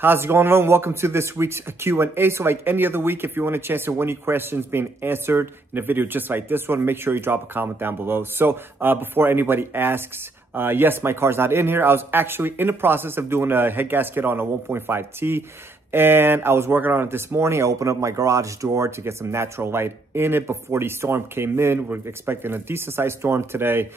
How's it going, everyone? Welcome to this week's Q&A. So like any other week, if you want a chance to win your questions being answered in a video just like this one, make sure you drop a comment down below. So uh, before anybody asks, uh, yes, my car's not in here. I was actually in the process of doing a head gasket on a 1.5T and I was working on it this morning. I opened up my garage door to get some natural light in it before the storm came in. We're expecting a decent sized storm today.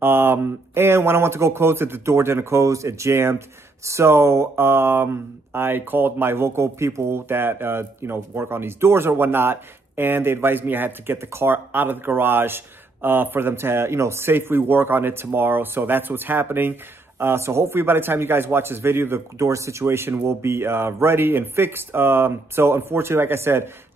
Um, and when I went to go close it, the door didn't close, it jammed. So um, I called my local people that, uh, you know, work on these doors or whatnot, and they advised me I had to get the car out of the garage uh, for them to, you know, safely work on it tomorrow. So that's what's happening. Uh, so hopefully by the time you guys watch this video, the door situation will be uh, ready and fixed. Um, so unfortunately, like I said,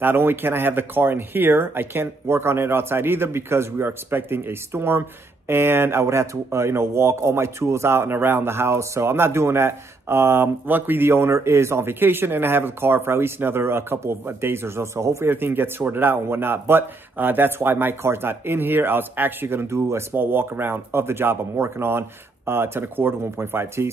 not only can I have the car in here, I can't work on it outside either because we are expecting a storm and I would have to, uh, you know, walk all my tools out and around the house. So I'm not doing that. Um, luckily, the owner is on vacation and I have the car for at least another uh, couple of uh, days or so. So hopefully everything gets sorted out and whatnot. But uh, that's why my car's not in here. I was actually going to do a small walk around of the job I'm working on. Uh, 10 Accord 1.5T,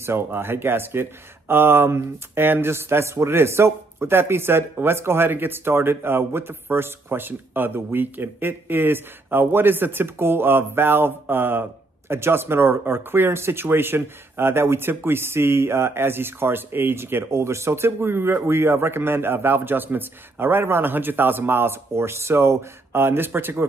so uh, head gasket. Um, and just that's what it is. So with that being said, let's go ahead and get started uh, with the first question of the week. And it is, uh, what is the typical uh, valve uh, adjustment or, or, clearance situation uh, that we typically see uh, as these cars age and get older? So typically we, we recommend valve adjustments right around 100,000 miles or so. in this particular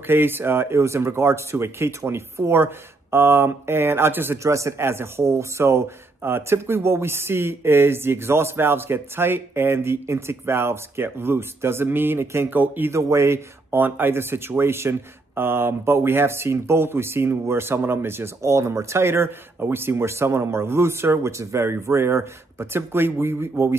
case, it was in regards to a K24. Um, and I'll just address it as a whole. So uh, typically what we see is the exhaust valves get tight and the intake valves get loose. Doesn't mean it can't go either way on either situation. Um, but we have seen both. We've seen where some of them is just all of them are tighter. Uh, we've seen where some of them are looser, which is very rare. But typically we, what we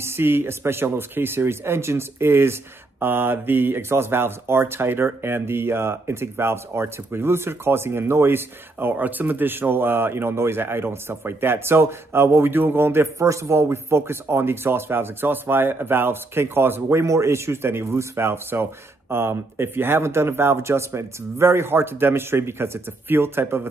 see, especially on those K-Series engines, is uh, the exhaust valves are tighter and the uh, intake valves are typically looser, causing a noise or, or some additional, uh, you know, noise at idle and stuff like that. So uh, what we do going there, first of all, we focus on the exhaust valves. Exhaust valves can cause way more issues than a loose valve. So um, if you haven't done a valve adjustment, it's very hard to demonstrate because it's a feel type of a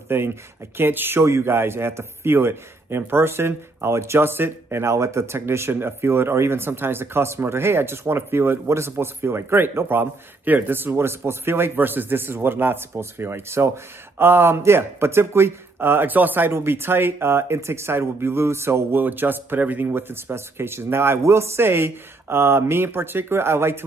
thing. I can't show you guys. I have to feel it in person. I'll adjust it and I'll let the technician uh, feel it or even sometimes the customer to, hey, I just want to feel it. What is supposed to feel like? Great, no problem. Here, this is what it's supposed to feel like versus this is what it's not supposed to feel like. So, um, yeah, but typically uh, exhaust side will be tight, uh, intake side will be loose. So we'll just put everything within specifications. Now I will say, uh, me in particular, I like to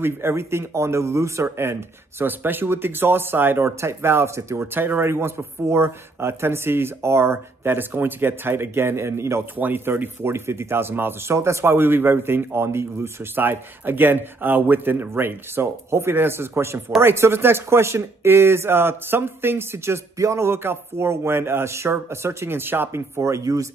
leave everything on the looser end. So especially with the exhaust side or tight valves, if they were tight already once before, uh, tendencies are that it's going to get tight again in, you know, 20, 30, 40, 50,000 miles or so. That's why we leave everything on the looser side, again, uh, within range. So hopefully that answers the question for you. All right, so this next question is uh, some things to just be on the lookout for when uh, searching and shopping for a used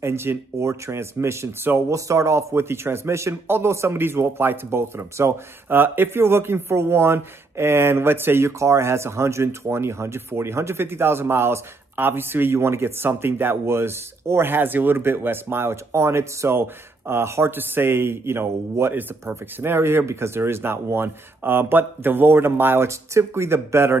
engine or transmission. So we'll start off with the transmission, although some of these will apply to both of them. So uh, if you're looking for one and let's say your car has 120, 140, 150,000 miles, obviously you want to get something that was or has a little bit less mileage on it. So uh, hard to say, you know, what is the perfect scenario here because there is not one. Uh, but the lower the mileage, typically the better.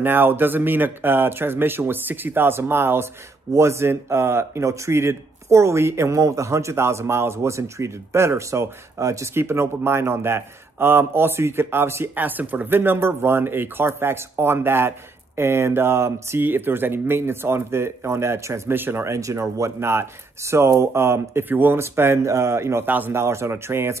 Now, doesn't mean a transmission with 60,000 miles wasn't, uh, you know, treated poorly and one with 100,000 miles wasn't treated better. So uh, just keep an open mind on that. Um, also, you could obviously ask them for the VIN number, run a Carfax on that, and um, see if there's any maintenance on the on that transmission or engine or whatnot. So um, if you're willing to spend, uh, you know, $1,000 on a trans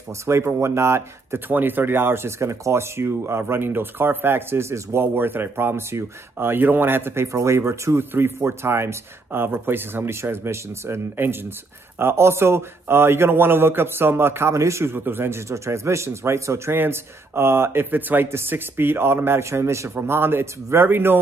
plus labor and whatnot, the $20, $30 it's going to cost you uh, running those Carfaxes is well worth it, I promise you. Uh, you don't want to have to pay for labor two, three, four times uh, replacing some of these transmissions and engines. Uh, also, uh, you're going to want to look up some common issues with those engines or transmissions, right? So trans, if it's like the six-speed automatic transmission from Honda, it's very known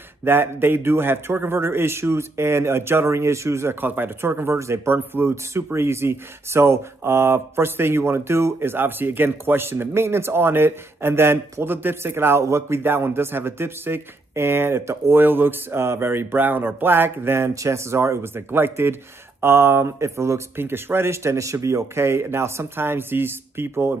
that they do have torque converter issues and uh, juddering issues are caused by the torque converters. They burn fluid super easy. So uh, first thing you want to do is obviously, again, question the maintenance on it and then pull the dipstick out. Luckily, that one does have a dipstick. And if the oil looks very brown or black, then chances are it was neglected. Um, if it looks pinkish reddish, then it should be okay. Now, sometimes these people and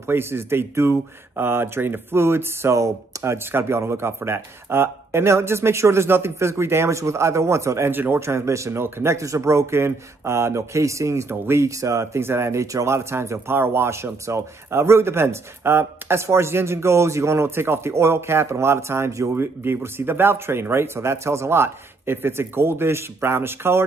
places, they do uh, drain the fluids, so uh, just got to be on the lookout for that. Uh, and now just make sure there's nothing physically damaged with either one. So engine or transmission, no connectors are broken, uh, no casings, no leaks, uh, things of that nature. A lot of times they'll power wash them. So uh, really depends. Uh, as far as the engine goes, you're going to take off the oil cap and a lot of times you'll be able to see the valve train, right? So that tells a lot. If it's a goldish, brownish color,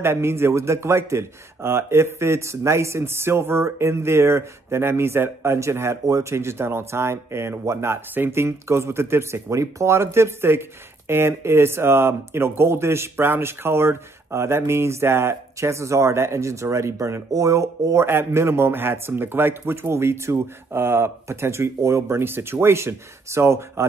that means it was neglected. Uh, if it's nice and silver in there, then that means that engine had oil changes done on time and whatnot. Same thing goes with the dipstick. When you pull out a dipstick and it's, um, you know, goldish, brownish colored, uh, that means that chances are that engine's already burning oil or at minimum had some neglect, which will lead to uh, potentially oil burning situation. So uh,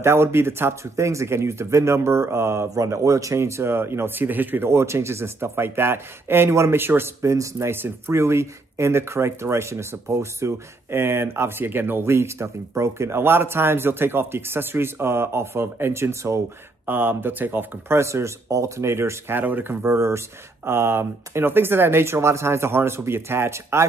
that would be the top two things. Again, use the VIN number, uh, run the oil change, uh, you know, see the history of the oil changes and stuff like that. And you want to make sure it spins nice and freely in the correct direction it's supposed to. And obviously, again, no leaks, nothing broken. A lot of times you'll take off the accessories uh, off of engine. So um, they'll take off compressors, alternators, catalytic converters, um, you know, things of that nature. A lot of times the harness will be attached. I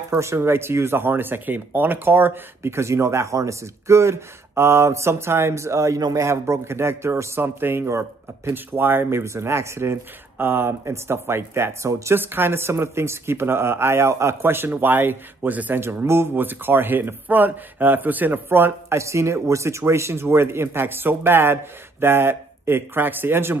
personally like to use the harness that came on a car because you know that harness is good. Uh, sometimes, uh, you know, may have a broken connector or something or a pinched wire, maybe it's an accident um, and stuff like that. So just kind of some of the things to keep an uh, eye out. A question, why was this engine removed? Was the car hit in the front? Uh, if it was hit in the front, I've seen it were situations where the impact's so bad that it cracks the engine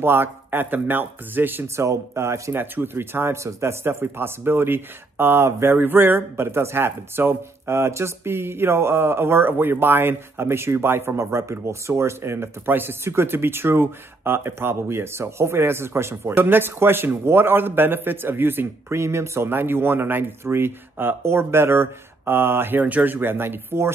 block at the mount position. So uh, I've seen that two or three times. So that's definitely a possibility. Uh, very rare, but it does happen. So uh, just be, you know, uh, alert of what you're buying. Uh, make sure you buy from a reputable source. And if the price is too good to be true, uh, it probably is. So hopefully that answers the question for you. So the next question, what are the benefits of using premium? So 91 or 93 or better uh, here in Jersey, we have 94,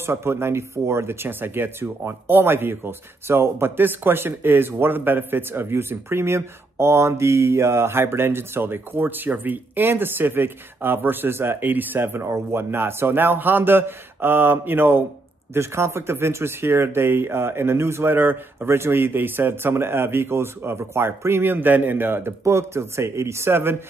so I put 94, the chance I get to on all my vehicles. So, but this question is, what are the benefits of using premium on the uh, hybrid engine, so the Accord, CRV, and the Civic uh, versus uh, 87 or whatnot. So now Honda, um, you know, there's conflict of interest here. They, uh, in the newsletter, originally they said some of the uh, vehicles uh, require premium. Then in the, the book, they'll say 87.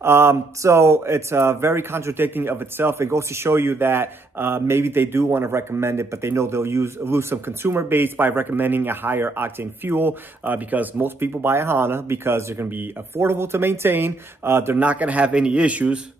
Um, so it's uh, very contradicting of itself. It goes to show you that uh, maybe they do want to recommend it, but they know they'll use lose some consumer base by recommending a higher octane fuel uh, because most people buy a Honda because they're going to be affordable to maintain. they're not going to have any issues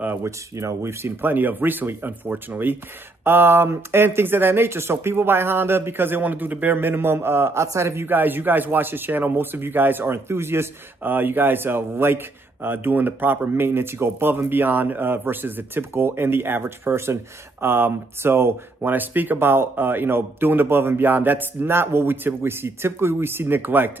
uh, which, you know, we've seen plenty of recently, unfortunately, um, and things of that nature. So people buy Honda because they want to do the bare minimum. Uh, outside of you guys, you guys watch this channel. Most of you guys are enthusiasts. Uh, you guys uh, like uh, doing the proper maintenance. You go above and beyond versus the typical and the average person. Um, so when I speak about, you know, doing above and beyond, that's not what we typically see. Typically, we see neglect.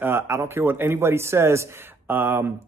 I don't care what anybody says. Um,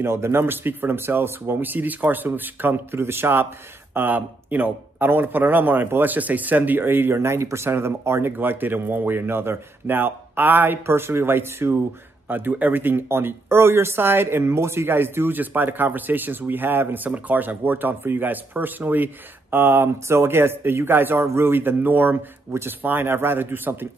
you know, the numbers speak for themselves. When we see these cars come through the shop, um, you know, I don't want to put a number on it, but let's just say 70 or 80 or 90% of them are neglected in one way or another. Now, I personally like to uh, do everything on the earlier side, and most of you guys do just by the conversations we have and some of the cars I've worked on for you guys personally. Um, so again, you guys aren't really the norm, which is fine. I'd rather do something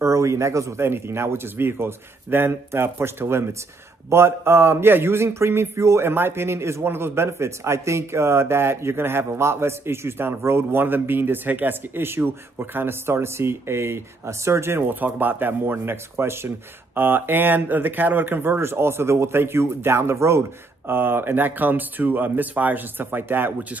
early, and that goes with anything, not with just vehicles, than uh, push to limits. But um, yeah, using premium fuel, in my opinion, is one of those benefits. I think uh, that you're going to have a lot less issues down the road. One of them being this head gasket issue. We're kind of starting to see a, a surgeon. We'll talk about that more in the next question. Uh, and uh, the catalytic converters also that will thank you down the road. Uh, and that comes to uh, misfires and stuff like that, which is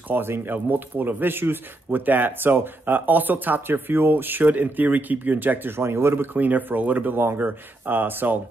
causing a uh, multiple of issues with that. So uh, also top tier fuel should, in theory, keep your injectors running a little bit cleaner for a little bit longer. Uh, so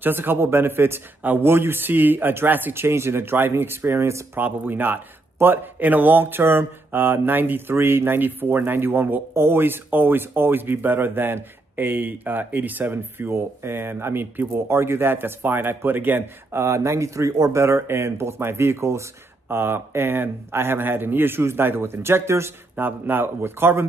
just a couple of benefits. Uh, will you see a drastic change in the driving experience? Probably not. But in a long term, uh, 93, 94, 91 will always, always, always be better than a uh, 87 fuel. And I mean, people will argue that, that's fine. I put again, uh, 93 or better in both my vehicles. Uh, and I haven't had any issues, neither with injectors, not, not with carbon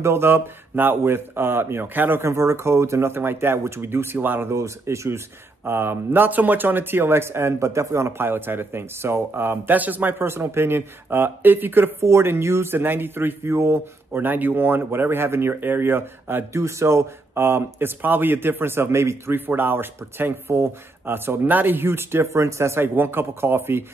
buildup, not with, uh, you know, catalytic converter codes and nothing like that, which we do see a lot of those issues um, not so much on the TLX end, but definitely on the pilot side of things. So um, that's just my personal opinion. Uh, if you could afford and use the 93 fuel or 91, whatever you have in your area, uh, do so. Um, it's probably a difference of maybe three, four dollars per tank full. Uh, so not a huge difference. That's like one cup of coffee.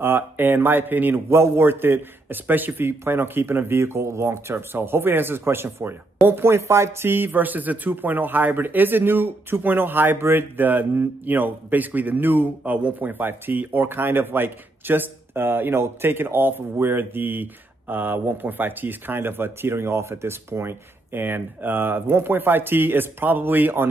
Uh, in my opinion, well worth it, especially if you plan on keeping a vehicle long term. So hopefully I answers the question for you. 1.5T versus the 2.0 hybrid is a new 2.0 hybrid, the, you know, basically the new uh, 1.5T or kind of like just, uh, you know, taken off of where the uh, 1.5T is kind of uh, teetering off at this point. And uh, 1.5T is probably on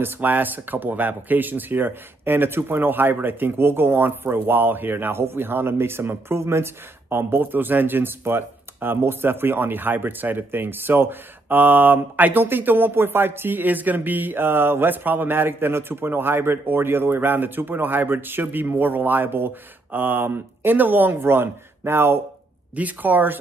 its last couple of applications here. And the 2.0 hybrid, I think, will go on for a while here. Now, hopefully Honda makes some improvements on both those engines, but uh, most definitely on the hybrid side of things. So um, I don't think the 1.5T is going to be uh, less problematic than the 2.0 hybrid or the other way around. The 2.0 hybrid should be more reliable um, in the long run. Now, these cars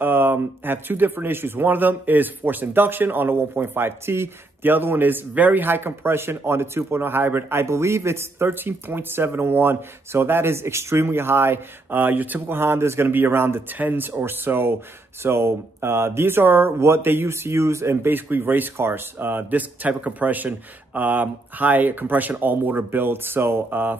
um, have two different issues. One of them is forced induction on the 1.5T. The other one is very high compression on the 2.0 hybrid. I believe it's 13.701, so that is extremely high. Uh, your typical Honda is going to be around the 10s or so. So uh, these are what they used to use in basically race cars, uh, this type of compression, um, high compression all motor build. So uh,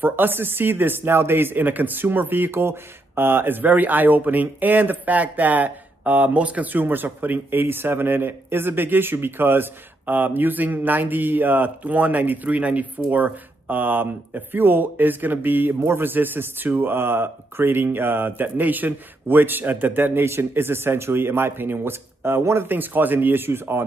for us to see this nowadays in a consumer vehicle, uh, is very eye-opening. And the fact that uh, most consumers are putting 87 in it is a big issue because um, using 91, 93, 94 um, fuel is going to be more resistance to uh, creating uh, detonation, which uh, the detonation is essentially, in my opinion, was uh, one of the things causing the issues on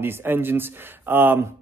these engines. Um,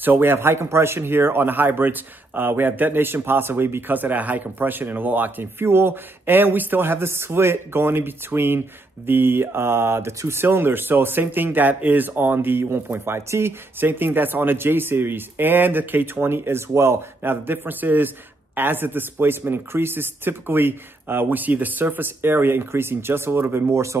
so we have high compression here on the hybrids. Uh, we have detonation possibly because of that high compression and a low octane fuel. And we still have the slit going in between the uh, the two cylinders. So same thing that is on the 1.5T, same thing that's on the J series and the K20 as well. Now the difference is as the displacement increases, typically uh, we see the surface area increasing just a little bit more. So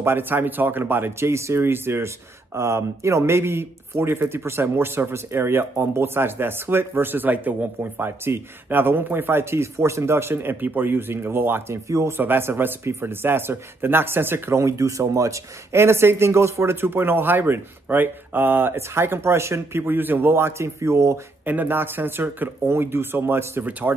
by the time you're talking about a J series, there's um, you know, maybe 40 or 50% more surface area on both sides of that slit versus like the 1.5T. Now the 1.5T is forced induction and people are using low octane fuel. So that's a recipe for disaster. The knock sensor could only do so much. And the same thing goes for the 2.0 hybrid, right? Uh, it's high compression, people using low octane fuel and the knock sensor could only do so much to retard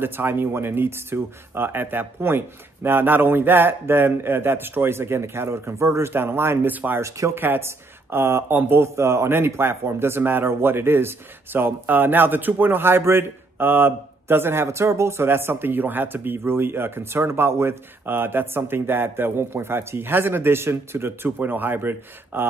the timing when it needs to uh, at that point. Now, not only that, then uh, that destroys again the catalytic converters down the line, misfires, kill cats, uh, on both, uh, on any platform, doesn't matter what it is. So uh, now the 2.0 hybrid uh, doesn't have a turbo, so that's something you don't have to be really uh, concerned about with. Uh, that's something that the 1.5T has in addition to the 2.0 hybrid.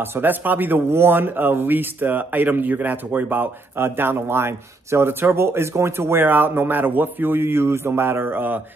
so that's probably the one least item you're gonna have to worry about down the line. So the turbo is going to wear out no matter what fuel you use, no matter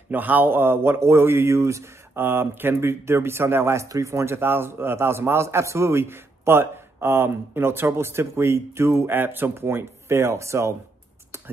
you know how what oil you use. Um, can be, there be some that last three, 400,000 uh, miles? Absolutely. But, um, you know, turbos typically do at some point fail. So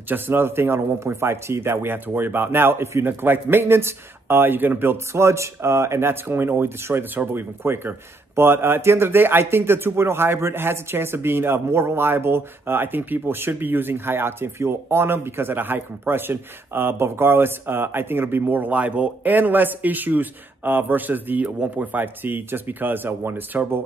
just another thing on a 1.5T that we have to worry about. Now, if you neglect maintenance, uh, you're going to build sludge, uh, and that's going to only destroy the turbo even quicker. But uh, at the end of the day, I think the 2.0 hybrid has a chance of being uh, more reliable. Uh, I think people should be using high octane fuel on them because of the high compression. Uh, but regardless, uh, I think it'll be more reliable and less issues uh, versus the 1.5T just because one is turbo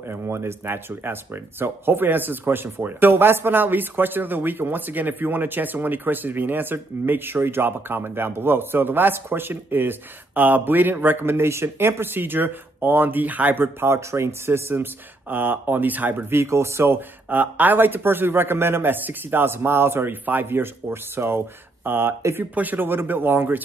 and one is naturally aspirated. So hopefully answers this question for you. So last but not least, question of the week. And once again, if you want a chance of the questions being answered, make sure you drop a comment down below. So the last question is uh, bleeding recommendation and procedure on the hybrid powertrain systems uh, on these hybrid vehicles. So uh, I like to personally recommend them at 60,000 miles or every five years or so. Uh, if you push it a little bit longer, it's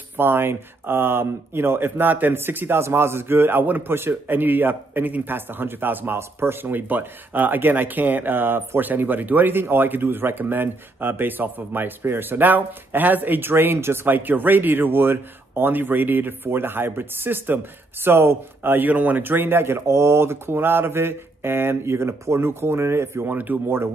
fine. Um, you know, if not, then 60,000 miles is good. I wouldn't push it any uh, anything past 100,000 miles personally. But uh, again, I can't uh, force anybody to do anything. All I can do is recommend uh, based off of my experience. So now it has a drain just like your radiator would on the radiator for the hybrid system. So uh, you're gonna wanna drain that, get all the coolant out of it, and you're gonna pour new coolant in it. If you wanna do it more than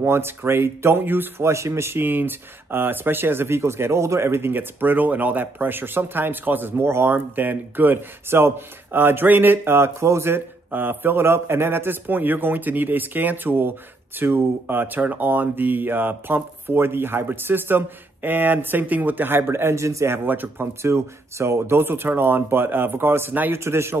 once, great. Don't use flushing machines, uh, especially as the vehicles get older, everything gets brittle and all that pressure sometimes causes more harm than good. So uh, drain it, uh, close it, uh, fill it up, and then at this point, you're going to need a scan tool to uh, turn on the pump for the hybrid system And same thing with the hybrid engines. They have electric pump too. So those will turn on. But uh, regardless, it's not your traditional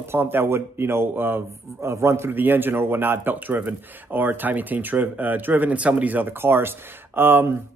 pump that would, you know, uh, uh, run through the engine or whatnot, belt driven or timing chain uh, driven in some of these other cars. Um,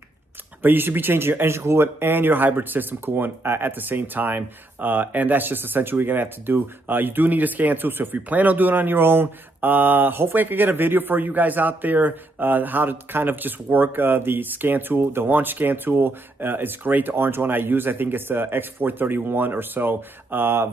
but you should be changing your engine coolant and your hybrid system coolant uh, at the same time. Uh, and that's just essentially what you're gonna have to do. Uh, you do need a scan tool. So if you plan on doing it on your own, uh, hopefully I can get a video for you guys out there, uh, how to kind of just work uh, the scan tool, the launch scan tool. it's great, the orange one I use. I think it's the X431 or so.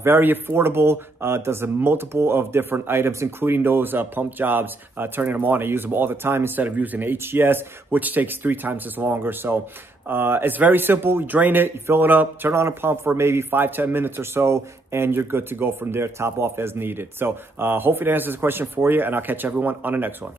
very affordable, does a multiple of different items, including those pump jobs, turning them on. I use them all the time instead of using HDS, which takes three times as longer. So uh, it's very simple. You drain it, you fill it up, turn on a pump for maybe five ten minutes or so, and you're good to go from there, top off as needed. So uh, hopefully that answers the question for you, and I'll catch everyone on the next one.